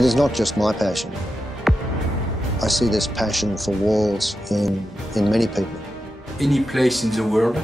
It is not just my passion. I see this passion for walls in, in many people. Any place in the world,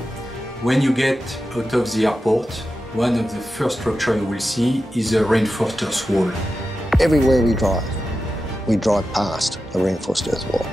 when you get out of the airport, one of the first structure you will see is a reinforced earth wall. Everywhere we drive, we drive past a reinforced earth wall.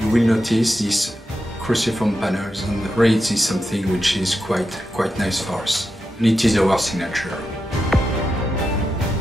You will notice these cruciform panels and really it is something which is quite, quite nice for us. And it is our signature.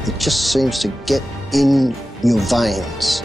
It just seems to get in your veins.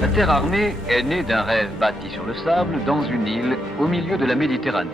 La terre armée est née d'un rêve bâti sur le sable dans une île au milieu de la Méditerranée.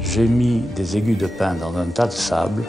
J'ai mis des aiguilles de pin dans un tas de sable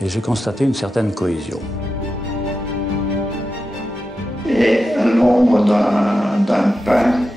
et j'ai constaté une certaine cohésion. Et l'ombre d'un pin,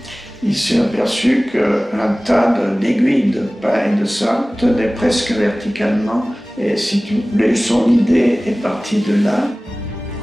il s'est aperçu qu'un tas d'aiguilles de pain et de sable tenait presque verticalement. Et si tu voulais, son idée est partie de là.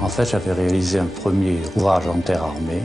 En fait, j'avais réalisé un premier ouvrage en terre armée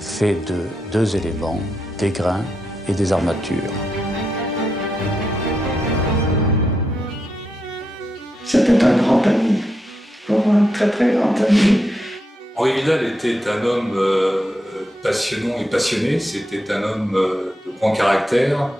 fait de deux éléments, des grains et des armatures. C'était un grand ami, un très très grand ami. Henri Vidal était un homme euh, passionnant et passionné, c'était un homme euh, de grand caractère,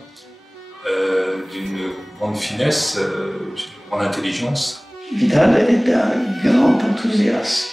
euh, d'une grande finesse, d'une grande intelligence. Vidal était un grand enthousiaste.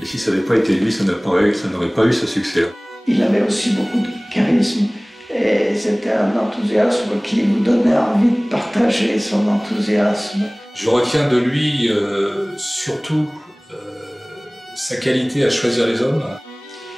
Et si ça n'avait pas été lui, ça n'aurait pas eu ce succès. Il avait aussi beaucoup de charisme et c'était un enthousiasme qui vous donnait envie de partager son enthousiasme. Je retiens de lui euh, surtout euh, sa qualité à choisir les hommes.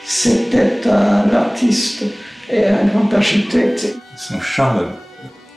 C'était un artiste et un grand architecte. Son charme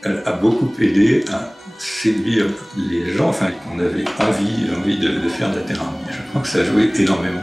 a beaucoup aidé à séduire les gens, enfin, qu'on avait envie, envie de, de, faire de la thérapie. Je crois que ça a joué énormément.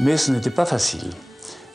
Mais ce n'était pas facile.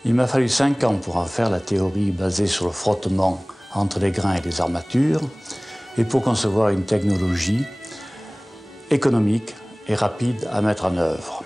Il m'a fallu cinq ans pour en faire la théorie basée sur le frottement entre les grains et les armatures, et pour concevoir une technologie économique et rapide à mettre en œuvre.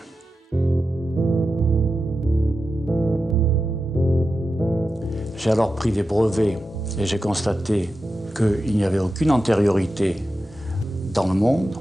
J'ai alors pris des brevets et j'ai constaté qu'il n'y avait aucune antériorité dans le monde.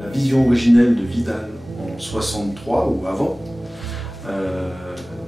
La vision originelle de Vidal en 63 ou avant, euh,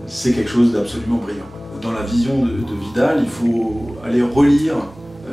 c'est quelque chose d'absolument brillant. Dans la vision de, Vidal, il faut aller relire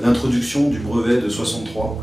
l'introduction du brevet de 63,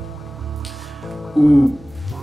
où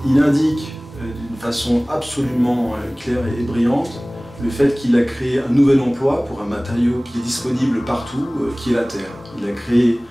il indique euh, d'une façon absolument euh, claire et brillante le fait qu'il a créé un nouvel emploi pour un matériau qui est disponible partout, qui est la terre. Il a créé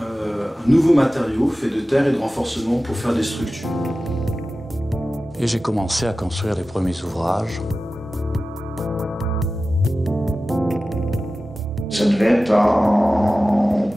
un nouveau matériau fait de terre et de renforcement pour faire des structures. Et j'ai commencé à construire les premiers ouvrages. Ça devait être en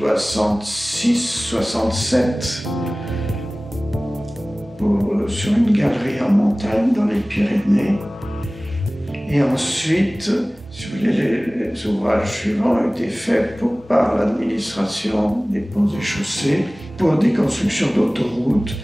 66-67 sur une galerie en montagne dans les Pyrénées. Et ensuite, si vous voulez, les, ouvrages suivants ont été faits par l'administration des ponts et chaussées pour des constructions d'autoroutes.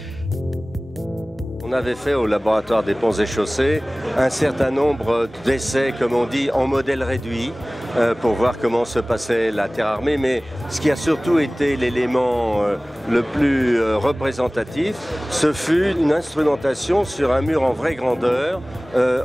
On avait fait au laboratoire des ponts et chaussées un certain nombre d'essais, comme on dit, en modèle réduit, euh, pour voir comment se passait la terre armée. Mais ce qui a surtout été l'élément euh, le plus euh, représentatif, ce fut une instrumentation sur un mur en vraie grandeur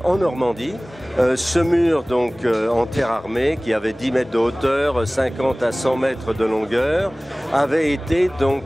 en Normandie. Euh, ce mur donc en terre armée qui avait 10 mètres de hauteur, 50 à 100 mètres de longueur, avait été donc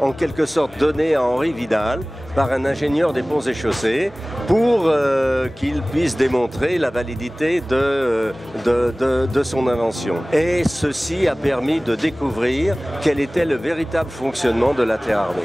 en quelque sorte donné à Henri Vidal par un ingénieur des ponts et chaussées pour euh, qu'il puisse démontrer la validité de, de, son invention. Et ceci a permis de découvrir quel était le véritable fonctionnement de la terre armée.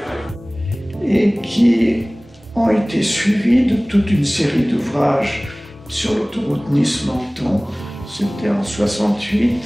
Et qui ont été suivis de toute une série d'ouvrages sur l'autoroute Nice-Menton. C'était en 68.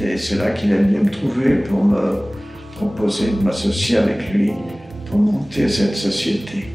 Et c'est là qu'il est venu me trouver pour me proposer de m'associer avec lui pour monter cette société.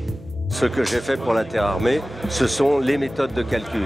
Ce que j'ai fait pour la Terre armée, ce sont les méthodes de calcul.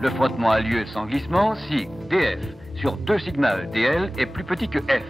Le frottement a lieu sans glissement si DF sur 2 sigma E DL est plus petit que F.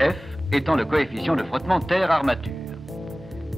F étant le coefficient de frottement terre-armature.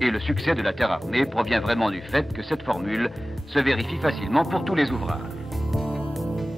Et le succès de la Terre armée provient vraiment du fait que cette formule se vérifie facilement pour tous les ouvrages.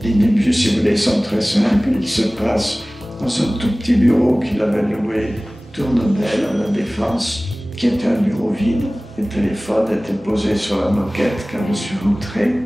Les débuts, si vous voulez, sont très simples. Ils se passent dans un tout petit bureau qu'il avait loué Tournebelle à la Défense, qui était un bureau vide. Le téléphone était posé sur la moquette quand je suis rentré.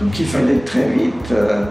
Donc il fallait très vite euh,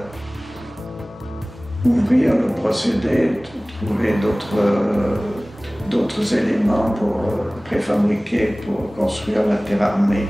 ouvrir le procédé, trouver d'autres euh, éléments pour euh, préfabriquer, pour construire la terre armée.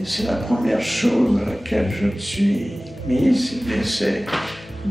Et c'est la première chose à laquelle je me suis mise, c'est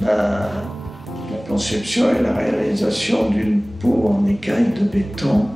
la, la conception et la réalisation d'une peau en écaille de béton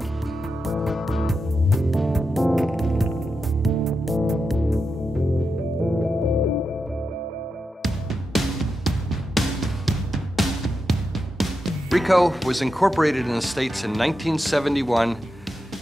Ricoh was incorporated in the States in 1971.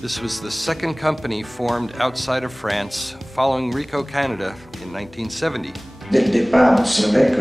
This was the second company formed outside of France, following Ricoh Canada in 1970. Dès le départ, on savait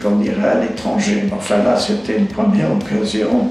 qu'on irait à l'étranger. Enfin là, c'était une première occasion.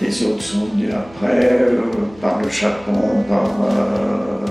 Les autres sont venus après, euh, par le Japon, par, euh,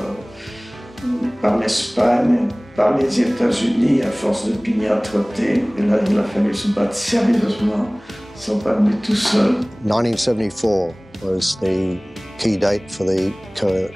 par l'Espagne, par les États-Unis, à force de pignatreter. Et là, il a fallu se battre sérieusement. Ils sont pas venus tout seuls. 1974 was the key date for the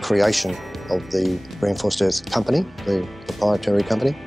creation of the Reinforced Earth Company, the proprietary company.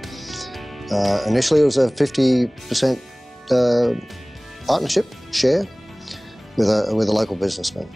Uh, initially, it was a 50% uh, partnership share with a, with a local businessman.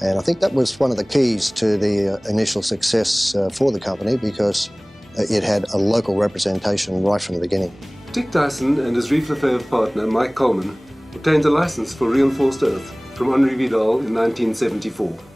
And I think that was one of the keys to the uh, initial success uh, for the company because it had a local representation right from the beginning. Dick Dyson and his Reef Lefebvre partner, Mike Coleman, obtained a license for reinforced earth from Henri Vidal in 1974.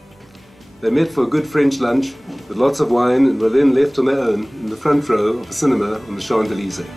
They met for a good French lunch with lots of wine and were then left on their own in the front row of a cinema on the Champs-Élysées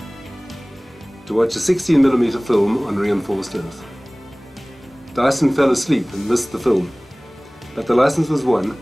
to watch a 16mm film on reinforced earth. Dyson fell asleep and missed the film, but the license was won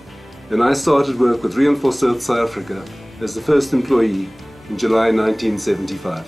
and I started work with Reinforced Earth South Africa as the first employee in July 1975.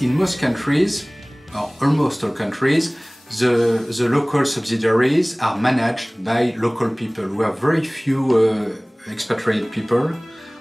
In most countries, or almost all countries, the, the local subsidiaries are managed by local people. We have very few uh, expatriate people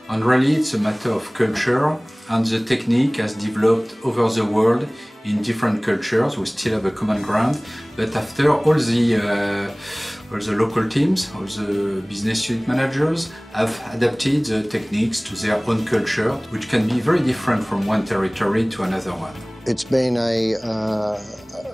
and really it's a matter of culture and the technique has developed over the world in different cultures. We still have a common ground, but after all the uh, all the local teams, all the business unit managers have adapted the techniques to their own culture, which can be very different from one territory to another one. It's been a, uh,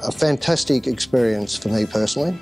a fantastic experience for me personally.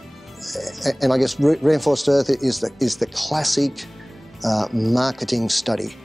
And I guess Re Reinforced Earth is the, is the classic uh, marketing study.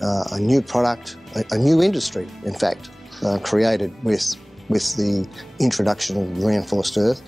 Uh, a new product, a, a, new industry, in fact, uh, created with, with the introduction of Reinforced Earth,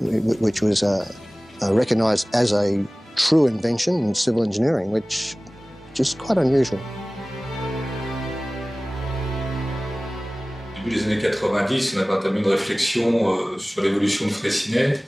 which was uh, uh, recognised as a true invention in civil engineering, which is quite unusual. Début des années 90, on avait entamé une réflexion euh, sur l'évolution de Fraissinet,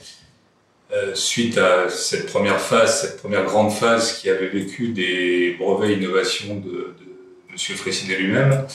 euh, suite à cette première phase, cette première grande phase qui avait vécu des brevets innovations de, de M. Fraissinet lui-même.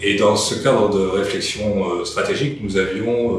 Et dans ce cadre de réflexion euh, stratégique, nous avions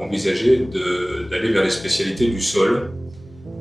envisagé d'aller vers les spécialités du sol.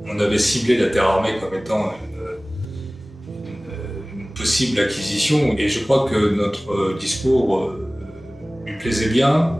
On avait ciblé la terre armée comme étant possible acquisition et je crois que notre discours lui plaisait bien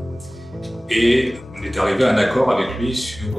et on est arrivé à un accord avec lui sur,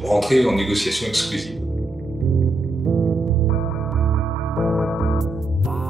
pour rentrer en négociation exclusive.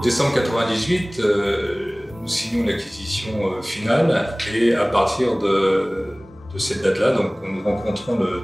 Décembre 98, euh, nous signons l'acquisition euh, finale et à partir de, de cette date-là, donc nous rencontrons le,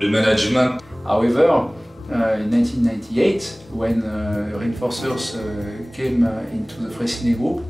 le management. Uh, in 1998, when uh, Reinforcers uh, came into the Freycinet group,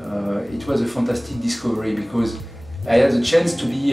uh, it was a fantastic discovery because I had the chance to be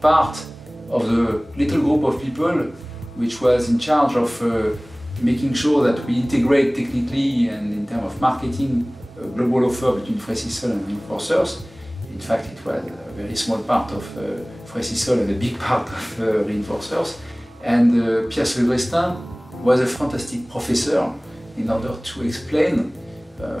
part of the little group of people which was in charge of uh, making sure that we integrate technically and in terms of marketing a global offer between Freysisol and Reinforcers. In fact, it was a very small part of uh, Freysisol and a big part of uh, Reinforcers. And Pierre Silvestin was a fantastic professor in order to explain, uh,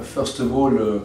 first of all, uh,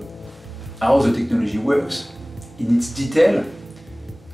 how the technology works in its detail,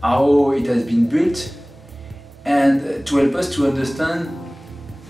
how it has been built, and to help us to understand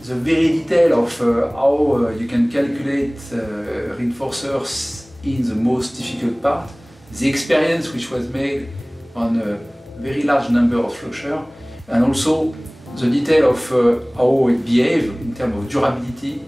the very detail of uh, how uh, you can calculate uh, reinforcers in the most difficult part, the experience which was made on a very large number of structures, and also the detail of uh, how it behaves in terms of durability.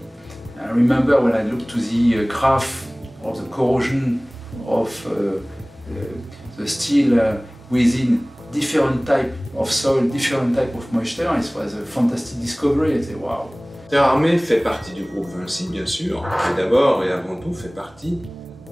I remember when I looked to the uh, graph of the corrosion of uh, the steel uh, within different type of soil, different type of moisture. It was a fantastic discovery. I said, wow. Terre Armée fait partie du groupe Vinci, bien sûr, mais d'abord et avant tout fait partie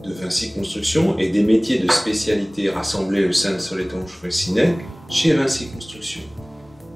de Vinci Construction et des métiers de spécialité rassemblés au sein de Soleton Fraissinet chez Vinci Construction.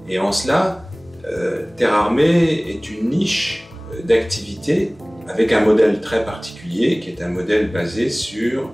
Et en cela, euh, Terre Armée est une niche euh, d'activité avec un modèle très particulier qui est un modèle basé sur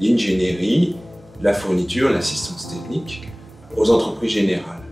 l'ingénierie, la fourniture, l'assistance technique aux entreprises générales.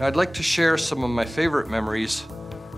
Now I'd like to share some of my favorite memories,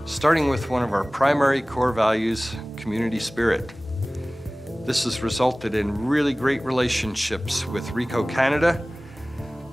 starting with one of our primary core values, community spirit. This has resulted in really great relationships with RICO Canada.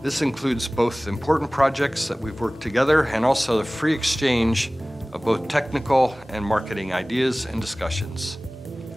This includes both important projects that we've worked together and also the free exchange of both technical and marketing ideas and discussions.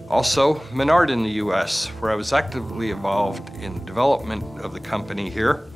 Also, Menard in the US, where I was actively involved in development of the company here.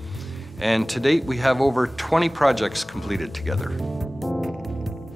And to date, we have over 20 projects completed together.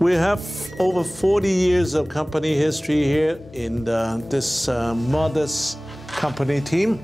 We have over 40 years of company history here in uh, this uh, modest company team,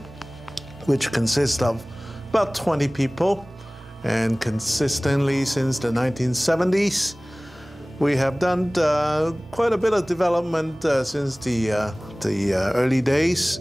which consists of about 20 people. And consistently since the 1970s, we have done uh, quite a bit of development uh, since the, uh, the uh, early days.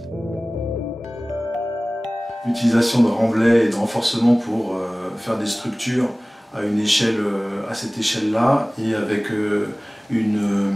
L'utilisation de remblais et de renforcement pour faire des structures à une échelle, euh, à cette échelle-là et avec euh, une, euh,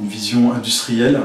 une vision industrielle,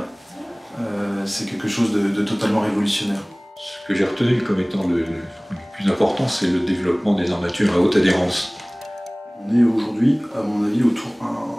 c'est quelque chose de, de, totalement révolutionnaire. Ce que j'ai retenu comme étant le, plus important, c'est le développement des armatures à haute adhérence. On est aujourd'hui, à mon avis, autour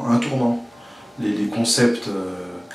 un, tournant. Les, concepts,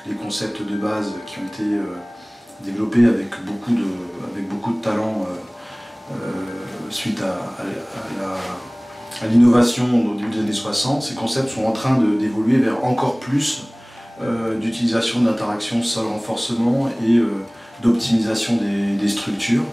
les concepts de base qui ont été développés avec beaucoup de, avec beaucoup de talent suite à, l'innovation au début des années 60, ces concepts sont en train d'évoluer vers encore plus euh, d'utilisation d'interaction sol-renforcement et euh, d'optimisation des, structures.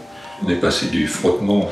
On est passé du frottement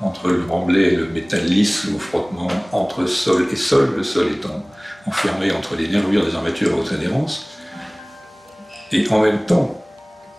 entre le remblai et le métal lisse au frottement entre sol et sol, le sol étant enfermé entre les nervures des armatures à haute adhérence. Et en même temps,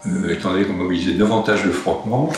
euh, étant donné qu'on mobilisait davantage le frottement,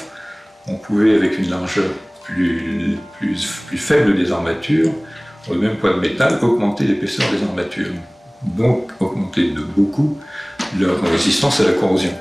on pouvait avec une largeur plus, plus, plus faible des armatures, pour le même poids de métal, augmenter l'épaisseur des armatures. Donc augmenter de beaucoup leur résistance à la corrosion.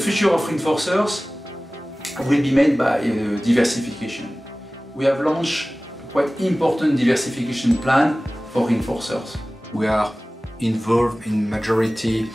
Future of reinforcers will be made by uh, diversification. We have launched a quite important diversification plan for reinforcers. We are involved in majority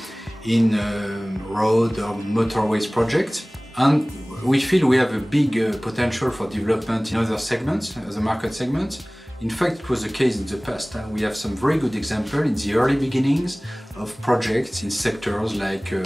in uh, road or motorways projects. And we feel we have a big uh, potential for development in other segments, other market segments. In fact, it was the case in the past. Uh, we have some very good examples in the early beginnings of projects in sectors like uh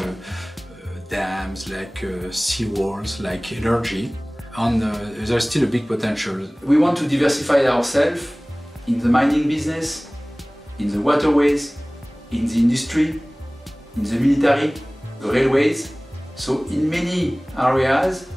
dams, like uh, seawalls, like energy. And there's still a big potential. We want to diversify ourselves in the mining business, in the waterways, in the industry, in the military, the railways, so in many areas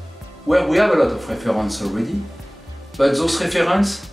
where we have a lot of reference already, but those references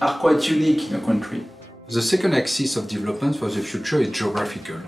are quite unique in a country. The second axis of development for the future is geographical.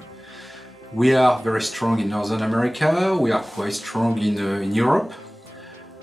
We are very strong in Northern America, we are quite strong in, uh, in Europe,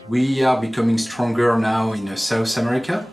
we are becoming stronger now in uh, South America,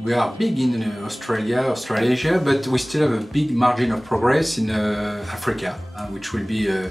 we are big in uh, Australia, Australasia, but we still have a big margin of progress in uh, Africa, uh, which will be a,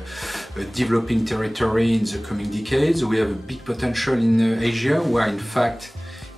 a, developing territory in the coming decades. We have a big potential in uh, Asia, where in fact,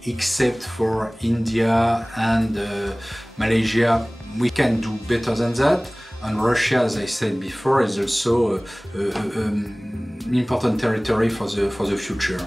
except for India and uh, Malaysia, we can do better than that. And Russia, as I said before, is also um, an important territory for the, for the future.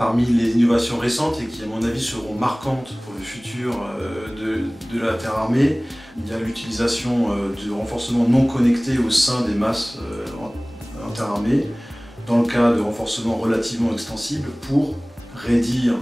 parmi les innovations récentes et qui à mon avis seront marquantes pour le futur euh, de, de la Terre armée, il y a l'utilisation euh, de renforcement non connecté au sein des masses euh, en, Terre armée, dans le cas de renforcement relativement extensible pour raidir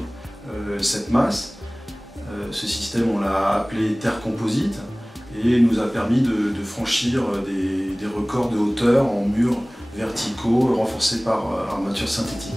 cette masse. Ce système on l'a appelé Terre composite et nous a permis de, de franchir des, des, records de hauteur en murs verticaux renforcés par armature synthétique.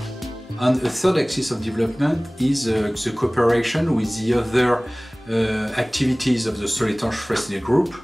And a third axis of development is uh, the cooperation with the other uh, activities of the Soletanche Freycinet group.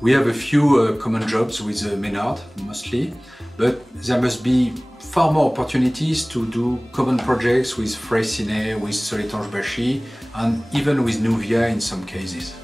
We have a few uh, common jobs with uh, Menard mostly, but there must be far more opportunities to do common projects with Freycinet, with Soletanche Bachy, and even with Nuvia in some cases.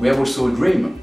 We have also a dream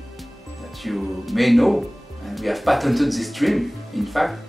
that you may know, and we have patented this dream. In fact,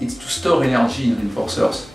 it's to store energy in reinforcers,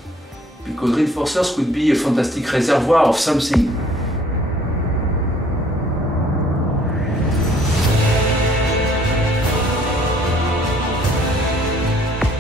because reinforcers could be a fantastic reservoir of something.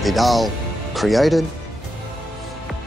Vidal created,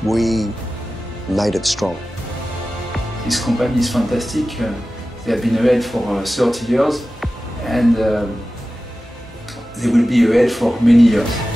we made it strong. This company is fantastic. Uh, They have been ahead for uh, 30 years and uh, they will be ahead for many years.